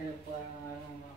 Ano Kaya parang ah, mga